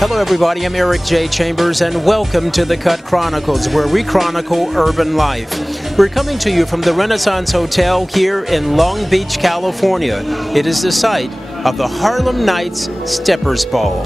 Hello, everybody. I'm Eric J. Chambers, and welcome to the Cut Chronicles, where we chronicle urban life. We're coming to you from the Renaissance Hotel here in Long Beach, California. It is the site of the Harlem Nights Steppers Ball.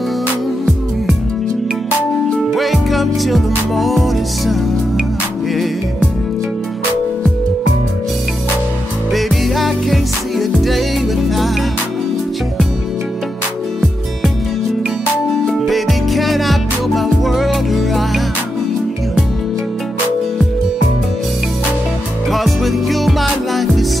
Tonight's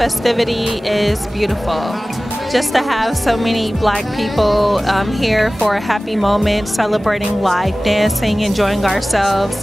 festivity is beautiful. Just to have so many black people um, here for a happy moment, celebrating life, dancing, enjoying ourselves,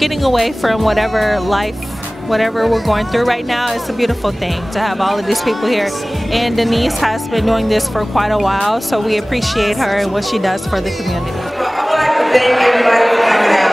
getting away from whatever life, whatever we're going through right now, it's a beautiful thing to have all of these people here. And Denise has been doing this for quite a while, so we appreciate her and what she does for the community. I would like to thank everybody for coming out.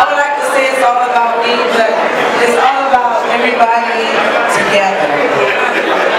I would like to say it's all about me, but it's all about everybody.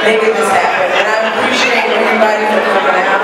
Make this happen. And I appreciate everybody for coming out.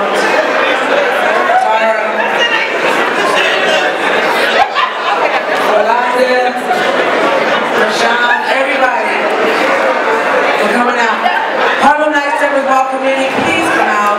Rashawn, everybody for coming out. Harlem please come out.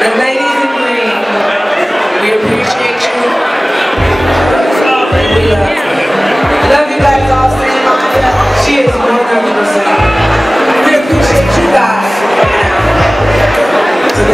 The ladies we appreciate you. Love you. Guys all. She is 100%.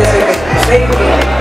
Thank you.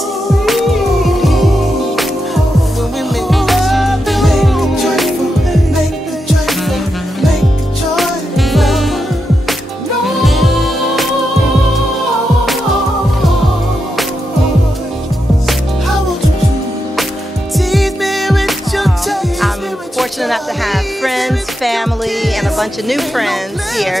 Bunch of new friends here.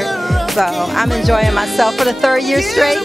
So I'm enjoying myself for the third year straight.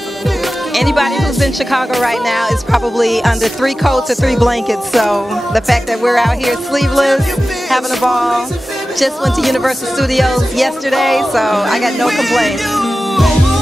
Anybody who's in Chicago right now is probably under three coats or three blankets. So the fact that we're out here sleeveless, having a ball, just went to Universal Studios yesterday, so I got no complaints.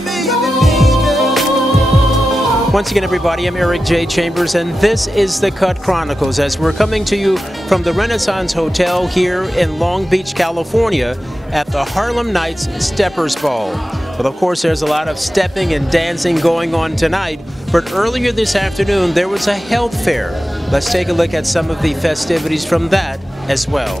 Once again, everybody, I'm Eric J. Chambers, and this is the Cut Chronicles as we're coming to you from the Renaissance Hotel here in Long Beach, California at the Harlem Nights Steppers Ball. Well, of course, there's a lot of stepping and dancing going on tonight. But earlier this afternoon, there was a health fair. Let's take a look at some of the festivities from that as well.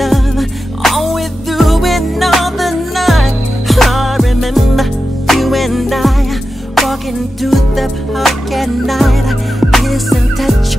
All we do all the night. I remember you and I Walking through park at night. Touch,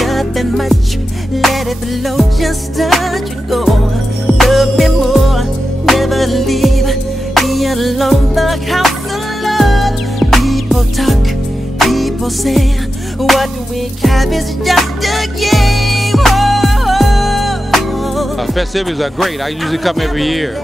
nothing much. Let it flow, just touch and go. Love me more, never leave Me alone, the house alone People talk, people say What we have is just a game. Uh, festivities are great. I usually come every year,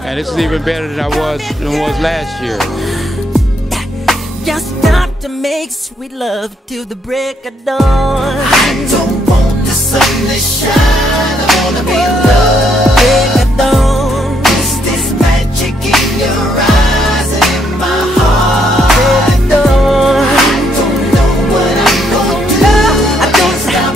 and this is even better than I was than was last year. Just stop to make sweet love till the break of dawn. I don't want the sun to shine. I wanna be loved. Break of dawn. Is this magic in your eyes?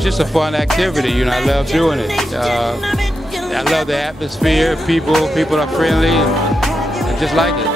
Just a fun activity. You know, I love doing it. Uh, I love the atmosphere. People, people are friendly, and I just like it.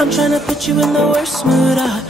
I'm trying to put you in the worst mood. Uh.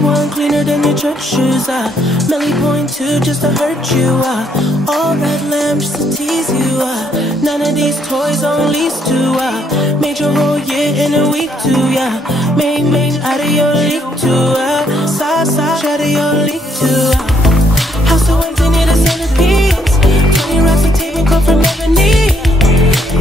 P1 cleaner than your church shoes. Uh. Melly point two just to hurt you. Uh. All red lamb just to tease you. Uh. None of these toys on lease to uh Made your whole year in a week too, yeah Made, made out of your league too, uh Side, side, out of your league too, uh House so empty, need a centerpiece 20 racks of table come from ebony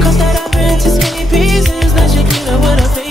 Cut that up into skinny pieces Then she clean up with her face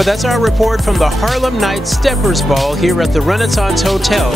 But that's our report from the Harlem Night Steppers Ball here at the Renaissance Hotel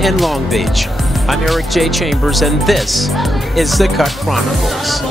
in Long Beach. I'm Eric J. Chambers, and this is the Cut Chronicles.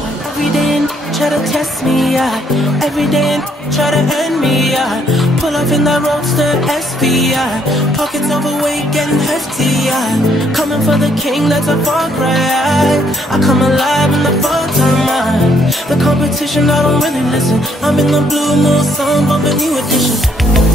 Try to test me, yeah. Every day try to end me, yeah. Pull up in the roadster SV, yeah. Pockets overweight, getting hefty, yeah. Coming for the king, that's a far cry. I come alive in the full time mind. The competition, I don't really listen. I'm in the blue moon, song, bumping new edition.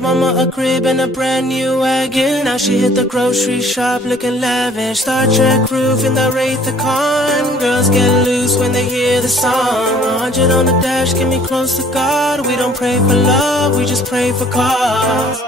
Mama a crib and a brand new wagon. Now she hit the grocery shop looking lavish. Star Trek roof in the Wraith the Con. Girls get loose when they hear the song. A hundred on the dash, get me close to God. We don't pray for love, we just pray for cause.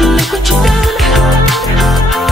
Look what you done.